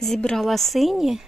Зібрала сині.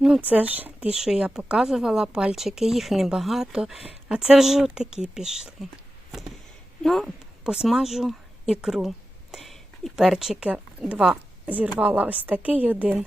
Ну, це ж ті, що я показувала, пальчики, їх небагато, а це вже такі пішли. Ну, посмажу ікру. І перчики два зірвала ось такий один,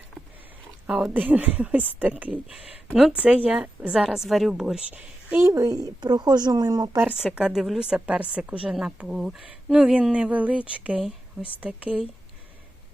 а один ось такий. Ну, це я зараз варю борщ. І проходжу мимо персика, дивлюся, персик уже на полу. Ну, він невеличкий, ось такий,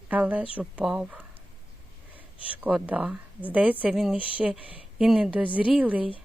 але ж упав. Шкода. Здається, він іще і недозрілий.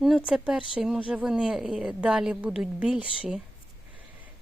Ну, це перший, може, вони далі будуть більші.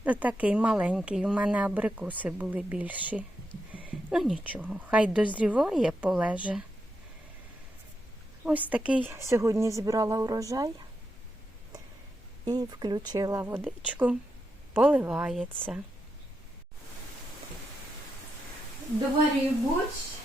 Ну, такий маленький. У мене абрикоси були більші. Ну нічого, хай дозріває, полеже. Ось такий сьогодні зібрала урожай і включила водичку, поливається. Доварюю борщ,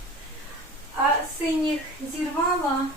а синіх зірвала,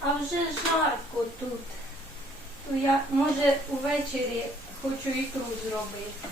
а вже жарко тут. То я, може, увечері хочу ікру зробити.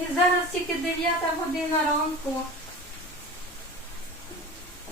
І зараз тільки 9 година ранку,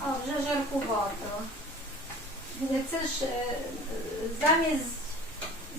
а вже жаркувато. Це ж е, замість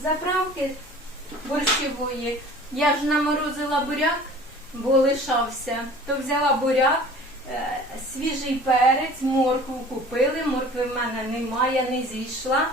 заправки борщової я ж наморозила буряк, бо лишався. То взяла буряк, свіжий перець, моркву купили, моркви в мене немає, не зійшла.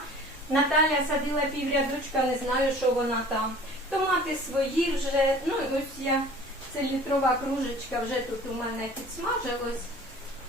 Наталя садила піврядочка, не знаю, що вона там. Томати свої вже, ну ось я, це літрова кружечка вже тут у мене підсмажилось.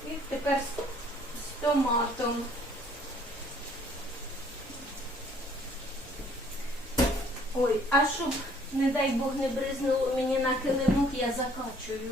І тепер з томатом. Ой, а щоб, не дай Бог, не бризнуло мені на килимок, я закачую.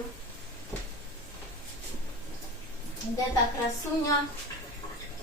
Де та красуня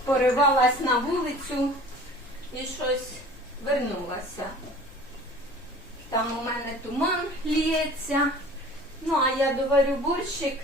поривалась на вулицю і щось вернулася. Там у мене туман ліється. Ну, а я доварю борщик,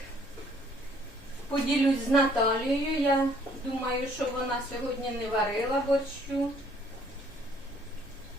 поділюсь з Наталією. Я думаю, що вона сьогодні не варила борщу.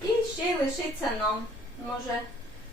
І ще й лишиться нам. Може,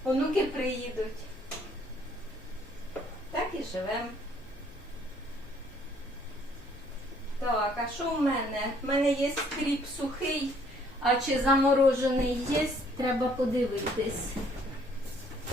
онуки приїдуть. Так і живемо. Так, а що в мене? В мене є кріп сухий, а чи заморожений є, треба подивитись.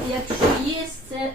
Якщо є, це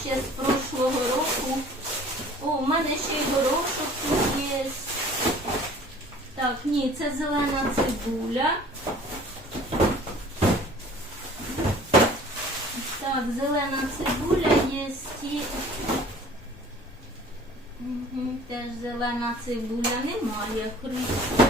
ще з прошлого року. О, в мене ще й горошок тут є. Так, ні, це зелена цибуля. Так, зелена цибуля є Теж зелена цибуля немає. хри-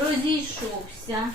Розійшовся.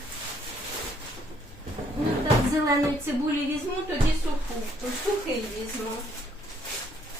Ну так, зеленої цибулі візьму, тоді суху. Сухий візьму.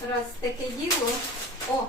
Раз таке діло. О!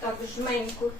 Так, жменьку.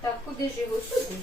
Так, куди ж його? Сюди.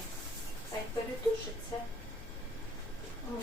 Хай перетушиться. О.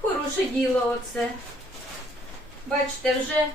Хороше діло оце. Бачите, вже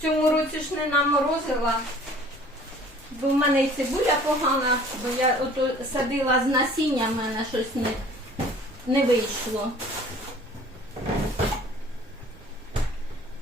цьому році ж не наморозила, бо в мене і цибуля погана, бо я ото садила з насіння, в мене щось не, не вийшло.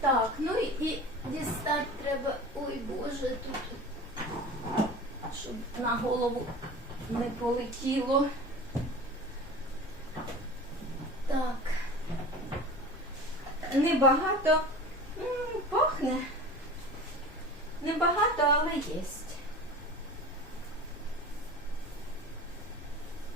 Так, ну і, дістати треба. Ой Боже, тут, щоб на голову не полетіло. Так. Небагато. М, Пахне. Небагато, але є.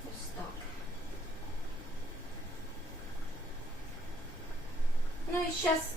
Ось так. Ну і зараз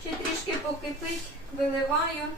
ще трішки покипить, виливаю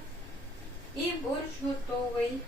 і борщ готовий.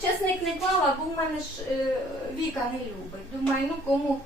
Чесник не клала, бо в мене ж е, Віка не любить. Думаю, ну кому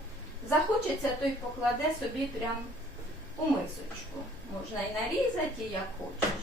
захочеться, той покладе собі прям у мисочку. Можна і нарізати, і як хочеш.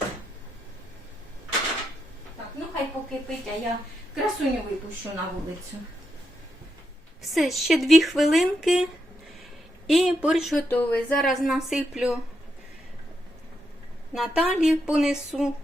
Так, ну хай покипить, а я красуню випущу на вулицю. Все, ще дві хвилинки і борщ готовий. Зараз насиплю Наталі понесу.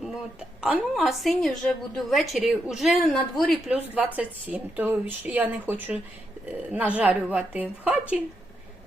От. А ну, а сині вже буду ввечері. Уже на дворі плюс 27. То я не хочу е, нажарювати в хаті.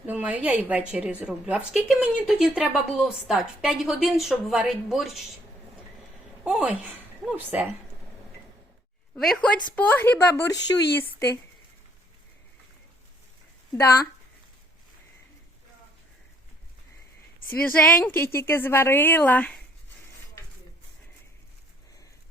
Думаю, я і ввечері зроблю. А скільки мені тоді треба було встати? В 5 годин, щоб варити борщ. Ой, ну все. Виходь з погріба борщу їсти. Да. Свіженький, тільки зварила.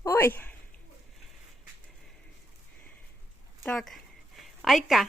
Ой. Так. Айка.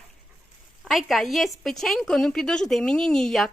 Айка, є печенько, ну підожди, мені ніяк.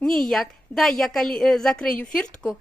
Ніяк. Дай я калі... е, закрию фіртку.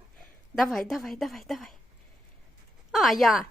Давай, давай, давай, давай. А, я.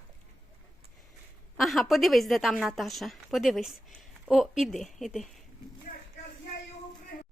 Ага, подивись, де там Наташа. Подивись. О, іди, іди.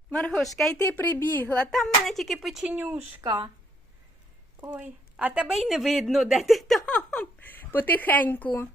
Маргошка, і ти прибігла. Там в мене тільки печенюшка. Ой, а тебе й не видно, де ти там. Потихеньку.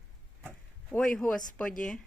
Ой, господі.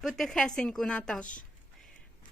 Потихесеньку, Наташ.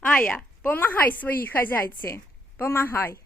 Ая, помагай своїй хазяйці. Помагай.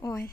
Ой.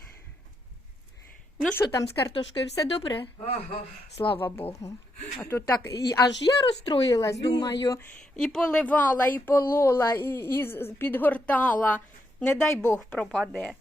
Ну що там з картошкою? Все добре? Ага. Слава Богу. А то так, і аж я розстроїлась, думаю, і поливала, і полола, і, і підгортала. Не дай Бог пропаде.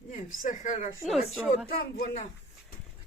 Ні, все хорошо. Ну, а слава. що там вона?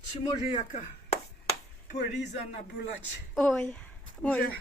Чи може яка порізана була? Чи Ой, ой. вже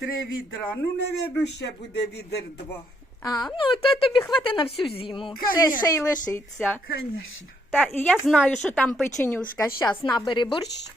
три відра. Ну, навірно, ще буде відер два. А, ну то тобі хватить на всю зиму. Конечно. ще й лишиться. Звісно. Та я знаю, що там печенюшка. Щас, набери борщ.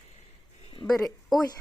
Бери. Ой,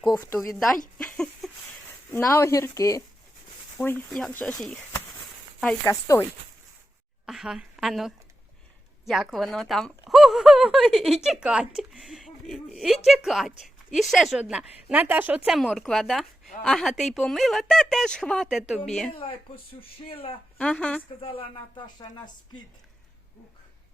кофту віддай. на огірки. Ой, як же ж їх. Айка, стой. Ага, ану. Як воно там? Ой, і тікать. І, і тікать. І ще ж одна. Наташ, оце морква, да? Ага, ти й помила, та теж хватить тобі. Помила і посушила. Ага. І сказала Наташа на спід.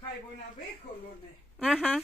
Хай вона вихолоне. Ага,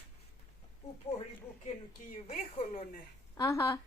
У погрібу кинуть її вихолоне. ага.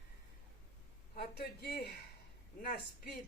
А тоді на спід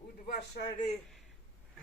у два шари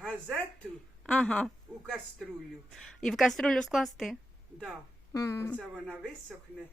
газету Ага. у каструлю. І в каструлю скласти. Да. Оце вона висохне.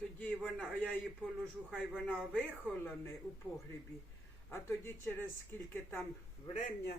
Тоді вона, я її положу, хай вона вихолоне у погрібі, а тоді через скільки там врем'я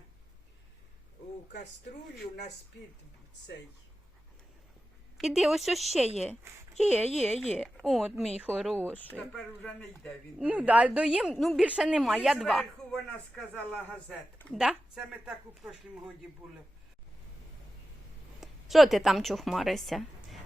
у каструлю на спід цей. Іди, ось ось ще є. Є, є, є. От мій хороший. Тепер вже не йде він. Ну да, доїм, ну більше нема, І я два. зверху вона сказала газетку. Да? Це ми так у прошлому годі були. Що ти там чухмаришся?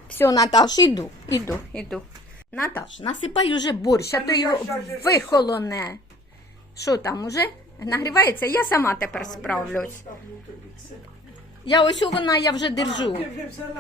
Все, Наташ, іду, іду, іду. Наташ, насипай уже борщ, а то ну його вихолоне. Що там уже? Нагрівається? Я сама тепер справлюсь. Я ось вона, я вже держу.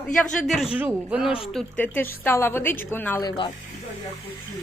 Я вже держу. Воно ж тут, ти ж стала водичку наливати.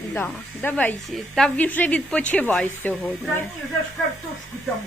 Да. Давай, та вже відпочивай сьогодні. Та ні, вже ж картошку там.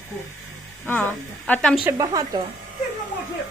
А, а там ще багато? Ти ну може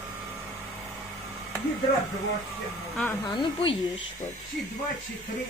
відра два ще. Ага, ну поїж хоч. Чи два, чи три.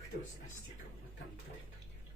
Хто з нас тільки воно там буде?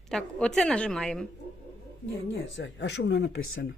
Так, оце нажимаємо. Ні, ні, зай. А що воно написано?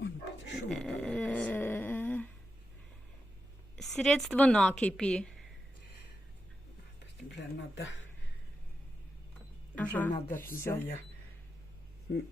Он, що? воно? Е, Средство накипі. Вже надо. Вже Ага, я. М.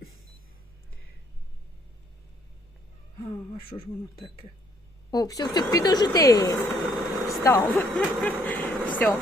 А, а що ж воно таке? О, все, все, підожди. Встав. Все.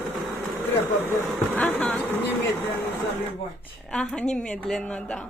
Треба було Ага, немедленно заливати. ага, немедленно, да.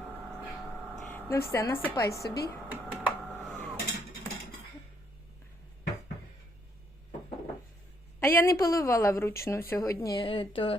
Ну все, насипай собі. А я не поливала вручну сьогодні, е, то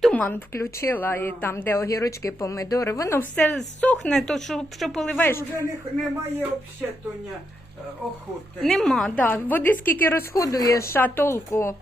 туман включила і там, де огірочки, помидори. Воно все сохне, то що, що поливаєш. Вже не, немає общетання е, охоти. Нема, да. Води скільки розходуєш, а толку.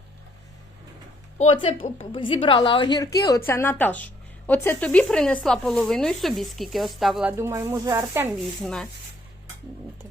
Оце зібрала огірки, оце Наташ. Оце тобі принесла половину і собі скільки оставила. Думаю, може Артем візьме.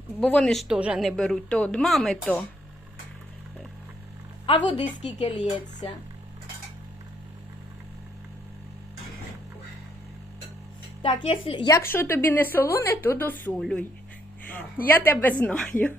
Бо вони ж теж не беруть то від мами, то. А води скільки лється? Так, якщо, тобі не солоне, то досолюй. Я тебе знаю.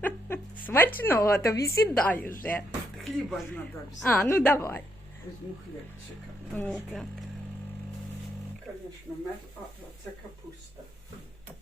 Смачного, тобі сідай уже. Хліба ж надо. А, ну давай. Візьму хлібчика. Так. Звісно, мед, а це капуста.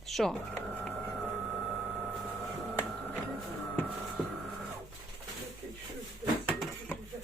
Що? Який щось десь дуже.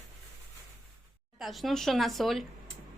Наташ, ну що на соль?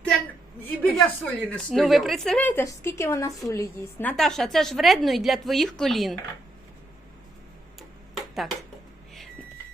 Та і біля солі не стояв. Ну ви представляєте, скільки вона солі їсть? Наташа, це ж вредно і для твоїх колін. Так.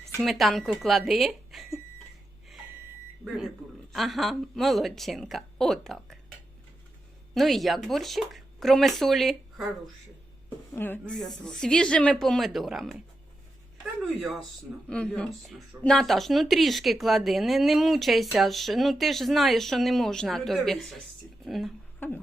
Сметанку клади. Бери. Ага, молодчинка. Отак. Ну і як борщик? Кроме солі, Хороший. Ну, Ну, я трошки. свіжими помидорами. Та ну ясно, Мгм. ясно, що. Наташ, ну трішки клади, не, не мучайся ж. Ну ти ж знаєш, що не можна ну, тобі. дивися стільки. Ну, хана.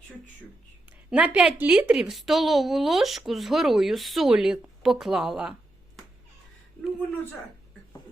Чуть-чуть. На 5 літрів столову ложку з горою солі поклала. Ну воно за.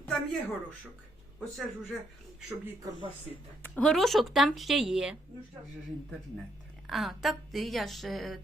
Там є горошок. Оце ж уже, щоб їй колбаси дати. Горошок там ще є. Ну що ж інтернет. А, так я ж е,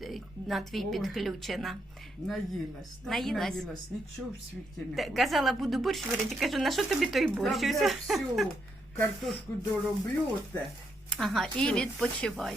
на твій Ой. підключена. Наїлась, так Наїлась? наїлась, нічого в світі не Та, було. казала, буду борщ варити. Кажу, на що тобі той Та борщ? вже всю картошку дороблю те. Ага, і відпочивай.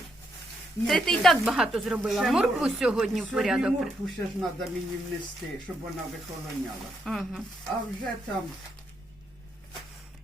Ну, Це ти і так багато зробила. ще Моркву мор- сьогодні в Сьогодні порядок. при- моркву ще ж треба мені внести, щоб вона вихолоняла. Ага. А вже там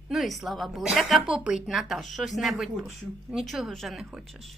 Ну і слава Богу. Така попить, Наташ, щось не небудь. хочу. Нічого вже не хочеш.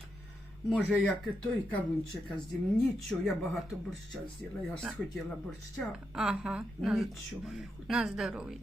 Може, як і той кавунчика з'їм. Нічого, я багато борща з'їла. Я ж хотіла борща, Ага, на, нічого не хочу. на здоров'я.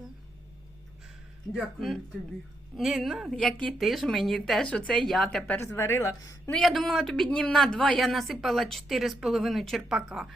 Дякую тобі. Ні, ну, як і ти ж мені теж, оце я тепер зварила. Ну, я думала, тобі днів на два я насипала чотири з половиною черпака.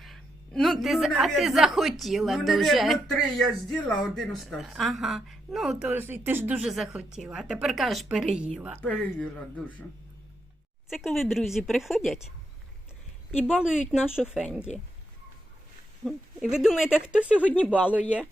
Ну, ти, Ну, за- а ти навірно- захотіла ну, дуже. навірно, три я з'їла, один остався. Ага, ну то ж ти ж дуже захотіла, а тепер кажеш, переїла. Переїла дуже. Це коли друзі приходять і балують нашу Фенді. І ви думаєте, хто сьогодні балує?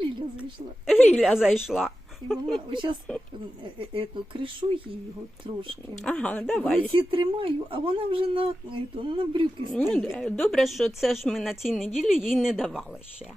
Ліля зайшла. Ліля зайшла. І вона зараз эту, кришую його трошки. Ага, давай. руці тримаю, а вона вже на, на брюки Ну, стоїть. добре, що це ж ми на цій неділі їй не давали ще.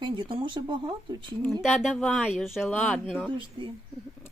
Фенді, то може багато чи ні? Та давай уже, ладно. Подожди.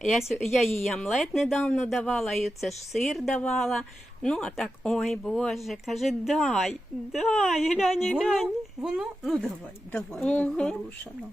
Я, я їй омлет недавно давала, і це ж сир давала. Ну, а так, ой Боже, каже, дай, дай, глянь, Воно, глянь. воно, ну давай, давай, Мгм. хороша. Ну.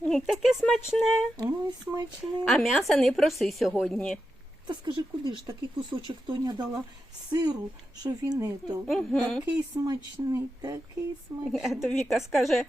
Ну, Таке смачне. Ой, смачне. А м'яса не проси сьогодні. Та скажи, куди ж такий кусочок Тоня дала сиру, що він ето, Мгм. такий смачний, такий А смачний. то Віка скаже,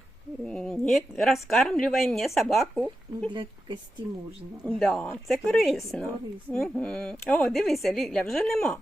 ні, розкармлювай мені собаку. Ну, для кості можна. Да, це корисно. Корисно. Угу. О, дивися, Ліля, вже нема.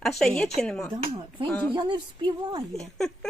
А ще є чи нема? Да, Фенді, А. я не вспіваю.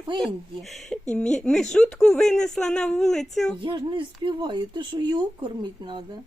Фенді, І мі, мішутку винесла на вулицю. я ж не вспіваю. Ти що його кормити треба?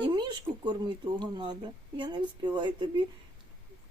І мішку кормити того треба. Я не вспіваю тобі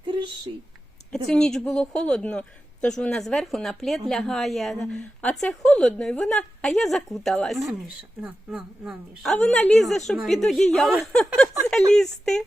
кришить. А цю ніч було холодно, тож вона зверху на плед Ага, лягає. ага. А це холодно, і вона, а я закуталась. На, Міша, на, на, на, Міша. А вона на, лізе, на, щоб на, під одіяло залізти.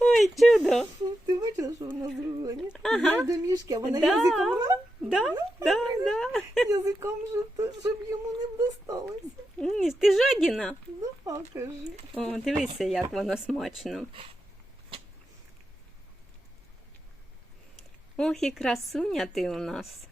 Ой, чудо. Ти бачила, що вона зробила? Ні? Ага. До мішки, а вона Да. язиком Да, да, да. язиком, щоб, щоб йому не досталося. Ні, Ти жадіна. Да, кажи. О, дивися, як воно смачно. Ох, і красуня ти у нас.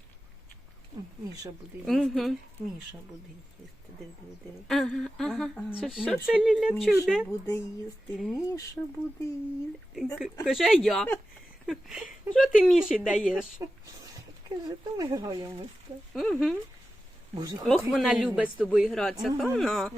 Міша буде їсти. Угу. Міша буде їсти. Диви, диви, диви. Ага, ага. Ага, Що, що Міша- це Ліля Міша чуде? буде їсти, Міша буде їсти. Каже я. Що ти Міші даєш? Каже, то ми граємося. Угу. Боже, Ох, вона любить з тобою гратися. Ага. Вона.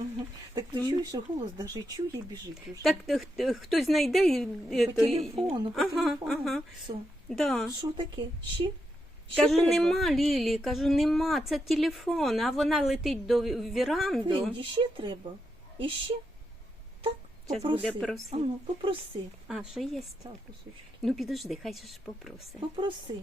Так ти чуєш, що голос навіть чує і біжить уже. Так е, хто- хтось знайде і, і по то телефону, по Ага, телефону. ага. Все. Да. Що таке? Ще? Ще Кажу, треба? нема Лілі, кажу, нема, це телефон, а вона летить до віранду. Фенді, ще треба. І ще? Так, Щас попроси. буде просити. А ну, попроси. А, що є? Так, кусочок. Ну підожди, хай же ж попроси. Попроси.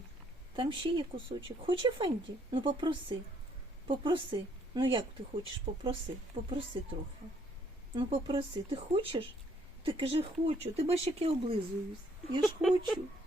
Там ще є кусочок. Хоче Фенді? Ну попроси. Попроси. Ну як ти хочеш? Попроси. Попроси трохи. Ну попроси. Ти хочеш? Ти кажи хочу. Ти бачиш, як я облизуюсь. Я ж хочу.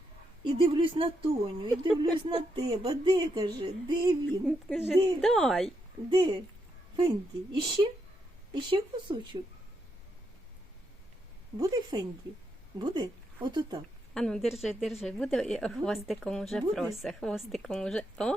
І дивлюсь на Тоню, і дивлюсь на тебе. Де каже? Де він? Каже, Де? дай. Де? Фенді. І ще? І ще кусочок. Буде Фенді? Буде? От отак. А ну, держи, держи. Буде хвостиком уже Буде? просе. Хвостиком уже. О,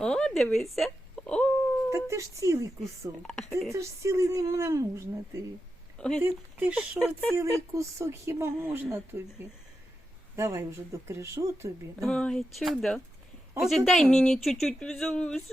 о, дивися. О, Так ти ж цілий кусок. Ти, ти ж цілий не, не можна тобі. Ти, ти що, цілий кусок хіба можна тобі? Давай вже докришу тобі. Ой, чудо. Каже, дай мені чуть-чуть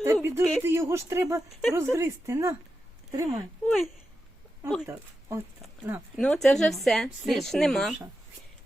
Та підожди, його ж треба розгризти. На, тримай. Ой, Отак, отак. На. ну це вже все. Більш нема.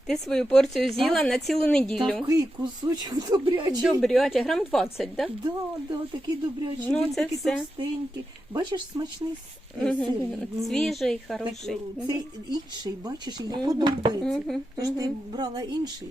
Ти свою порцію з'їла на цілу неділю. Такий кусочок добрячий. Добряче, грам 20, да? Да, да, такий добрячий, Ну, він це такий все. товстенький. Бачиш, смачний с- сир. М, Свіжий, так, хороший. Це інший, бачиш, їй Мгм, подобається. мгм, Тож ти мгм. брала інший.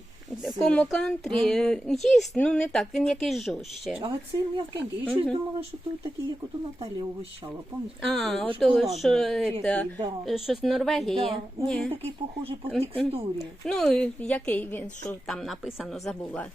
Комо кантрі е, їсть, ну не так, він якийсь жорстче. А це м'якенький. Я щось думала, що той такий, як ото Наталія угощала. Пам'ятаєш? А, Е, ото шоколадний що який, це, да. Що з Норвегії? Да. Ну, Він такий похожий по текстурі. Ну, який він, що там написано, забула.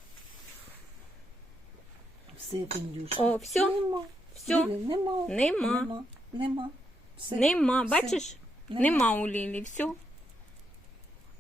Все, Пендюша. О, все? Нема. Все? Диви, Нема. Нема. Нема. Нема. Все. Нема, бачиш? Нема. Нема у Лілі, все.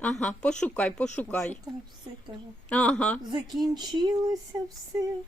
Ага, пошукай, пошукай. Пошукай, все. Ага. Закінчилося все.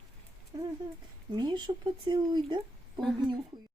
Угу. Мішу поцілуй, да? Повнюхуй.